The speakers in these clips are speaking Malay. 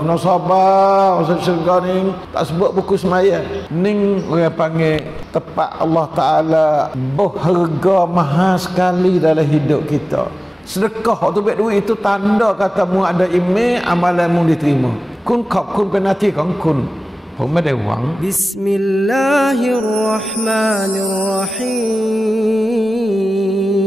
Nak sabar masa syurga ni tak sebut buku semaya. Ning orang panggil tepat Allah Taala berharga maha sekali dalam hidup kita. Sedekah tu baik duit itu tanda kata mu ada ime amalanmu diterima. Kun kap kun penati kan kun. Pun ada wang. Bismillahirrahmanirrahim.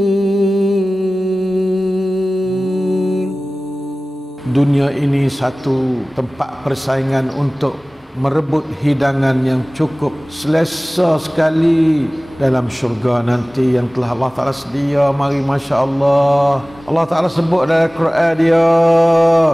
Dunia ini satu tempat persaingan untuk merebut hidangan yang cukup selesa sekali dalam syurga nanti yang telah Allah Ta'ala sedia. Mari Masya Allah. Allah Ta'ala sebut dalam Quran dia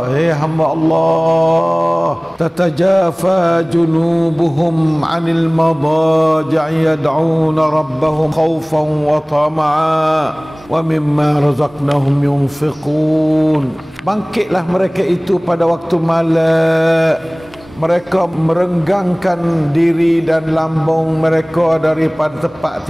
Hei hamba Allah Tatajafa junubuhum anil madaja'i yad'una rabbahum khawfan wa tama'a wa mimma razaqnahum yunfiqun. Bangkitlah mereka itu pada waktu malam mereka merenggangkan diri dan lambung mereka daripada tempat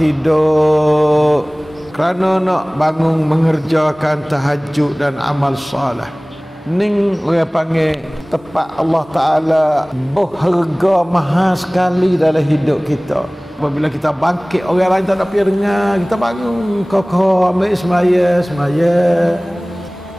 tidur. Kerana nak bangun mengerjakan tahajud dan amal salah ning orang panggil tepat Allah Ta'ala berharga mahal sekali dalam hidup kita. Apabila kita bangkit orang lain tak nak pergi dengar kita bangun kokoh ambil semaya semaya.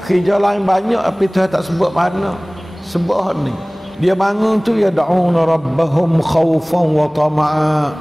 Kerja lain banyak tapi Tuhan tak sebut mana. Sebut ni dia bangun tu ya da'una rabbahum khawfan wa tama'a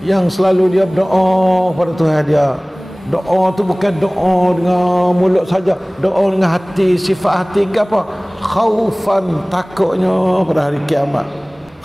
yang selalu dia berdoa pada Tuhan dia. Doa tu bukan doa dengan mulut saja. Doa dengan hati sifat hati ke apa. Khaufan takutnya pada hari kiamat.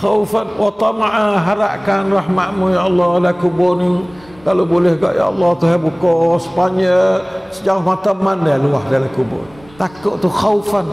Khaufan wa tama'a harapkan rahmatmu ya Allah la kubuni kalau boleh ke ya Allah Tuhan buka sepanjang sejauh mata mana luah dalam kubur. Takut tu khaufan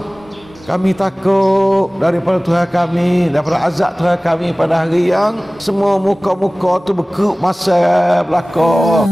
kami takut daripada Tuhan kami daripada azab Tuhan kami pada hari yang semua muka-muka tu berkeruk masa belakang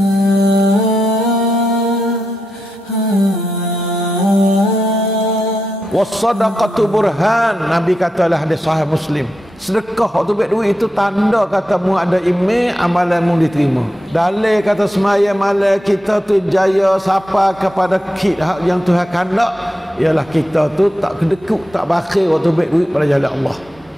Wassadaqatu burhan. Nabi katalah hadis sahih Muslim Sedekah waktu baik duit itu tanda kata mu ada iman amalan mu diterima. Dalil kata semaya malam kita tu jaya sapa kepada kit yang Tuhan kandak ialah kita tu tak kedekut tak bakir waktu baik duit pada jalan Allah.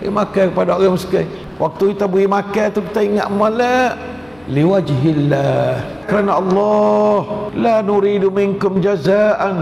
Beri makan kepada orang miskin. Waktu kita beri makan tu kita ingat malam liwajhillah. Kerana Allah la nuridu minkum jazaan.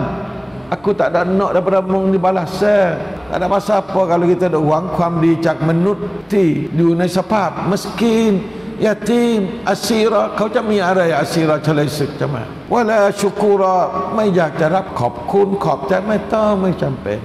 Aku tak ada nak daripada mung dibalasan. Tak ada masa apa kalau kita ada uang kuam di cak menut ti di unai sapap miskin yatim asira kau จะมีอะไร asira เฉลยศึกจะมา wala syukura ไม่อยากจะรับขอบคุณขอบใจไม่ต้องไม่จำเป็น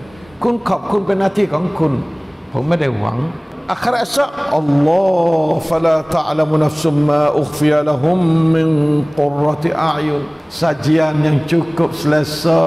คุณขอบคุณเป็นหน้าที่ของคุณ ผมไม่ได้หวัง akhirat esok Allah fala ta'lamu nafsum ma ukhfiya lahum min qurrati a'yun. Sajian yang cukup selesa.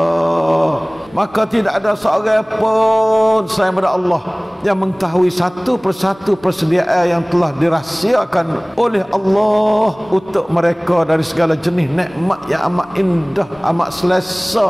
Maka tidak ada seorang pun selain daripada Allah yang mengetahui satu persatu persediaan yang telah dirahsiakan oleh Allah untuk mereka dari segala jenis nikmat yang amat indah amat selesa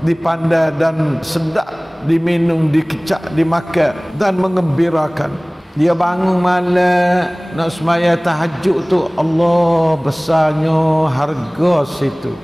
dipandai dan sedap diminum, dikecak, dimakan dan mengembirakan. Dia bangun malam nak semaya tahajud tu Allah besarnya harga situ.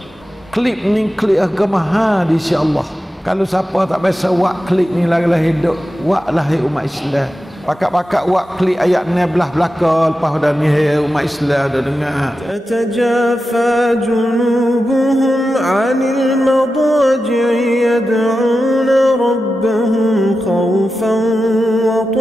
Klip ni klip agak mahal di sisi Allah. Kalau siapa tak biasa buat klip ni lagilah hidup, buatlah hai umat Islam. Pakak-pakak buat klik ayat ni belah belakang lepas dah ni umat Islam dah dengar.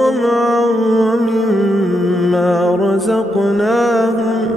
وطمعا ومما رزقناهم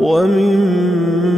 ومما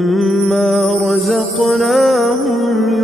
رزقناهم